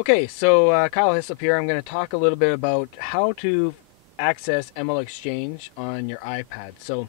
Okay, so uh, Kyle Hislop here. I'm going to talk a little bit about how to access MLXchange on your iPad. So,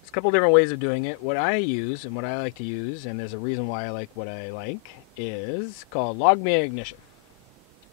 there's a couple different ways of doing it. What I use and what I like to use, and there's a reason why I like what I like, is called LogMeIn Ignition.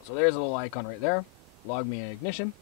So there's a little icon right there, LogMeIn Ignition.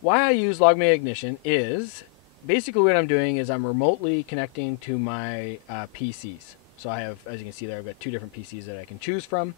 Why I use LogMeIn Ignition is basically what I'm doing is I'm remotely connecting to my uh, PCs. So I have, as you can see there, I've got two different PCs that I can choose from.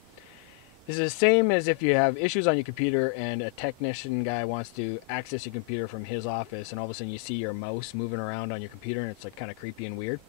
This is the same as if you have issues on your computer and a technician guy wants to access your computer from his office and all of a sudden you see your mouse moving around on your computer and it's like kind of creepy and weird.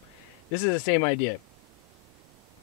This is the same idea.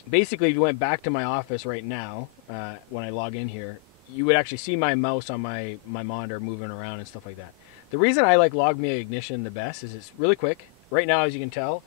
Basically, if you went back to my office right now, uh, when I log in here, you would actually see my mouse on my, my monitor moving around and stuff like that. The reason I like LogMe Ignition the best is it's really quick. Right now, as you can tell,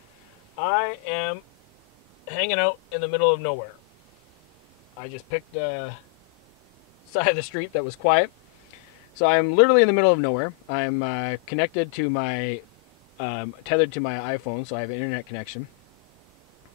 I am hanging out in the middle of nowhere. I just picked a side of the street that was quiet. So I'm literally in the middle of nowhere. I'm uh, connected to my, um, tethered to my iPhone, so I have an internet connection.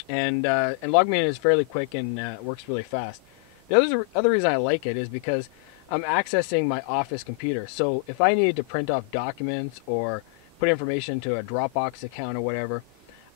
And uh, and LogMeIn is fairly quick and uh, works really fast. The other other reason I like it is because I'm accessing my office computer. So if I needed to print off documents or put information to a Dropbox account or whatever,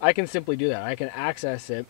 I can simply do that. I can access it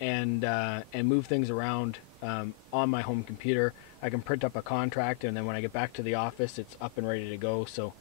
and uh, and move things around um, on my home computer. I can print up a contract, and then when I get back to the office, it's up and ready to go. So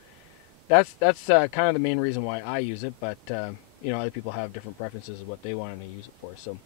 that's that's uh, kind of the main reason why I use it. But uh, you know, other people have different preferences of what they want to use it for. So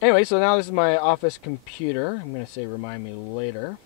anyway, so now this is my office computer. I'm going to say remind me later.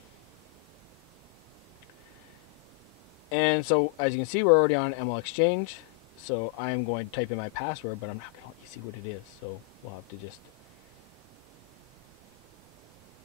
And so as you can see, we're already on MLXchange. So I'm going to type in my password, but I'm not going to see what it is. So we'll have to just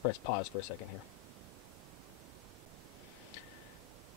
press pause for a second here.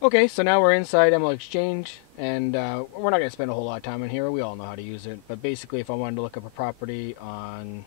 Okay, so now we're inside MLXchange, and uh, we're not going to spend a whole lot of time in here. We all know how to use it. But basically, if I wanted to look up a property on,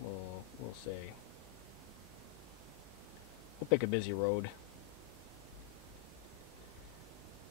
we'll, we'll say, we'll pick a busy road.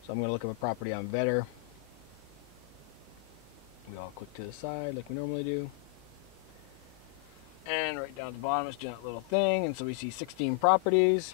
So I'm going to look up a property on Vedder. We all click to the side like we normally do. And right down at the bottom it's doing that little thing. And so we see 16 properties.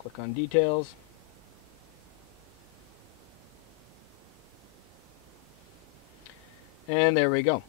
Click on details. And there we go.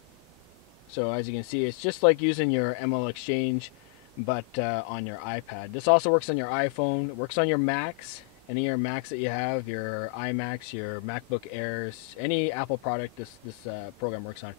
So as you can see, it's just like using your MLXchange, but uh, on your iPad. This also works on your iPhone. Works on your Macs any of your Macs that you have, your iMacs, your MacBook Airs, any Apple product this this uh, program works on.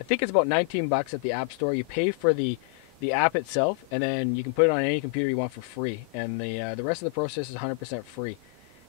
I think it's about 19 bucks at the App Store. You pay for the the app itself, and then you can put it on any computer you want for free. And the uh, the rest of the process is 100% free.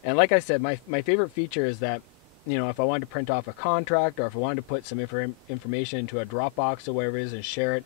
And like I said, my my favorite feature is that you know if I wanted to print off a contract or if I wanted to put some inf- information into a Dropbox or whatever it is and share it,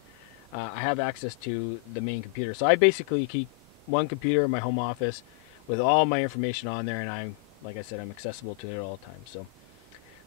uh, I have access to the main computer. So I basically keep one computer in my home office with all my information on there, and I'm like I said, I'm accessible to it at all times. So,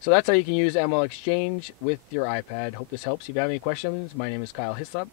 so that's how you can use MLXchange with your iPad. Hope this helps. If you have any questions, my name is Kyle Hislop.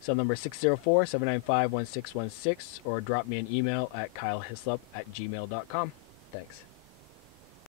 Cell number 604-795-1616 or drop me an email at kylehislop at gmail.com. Thanks.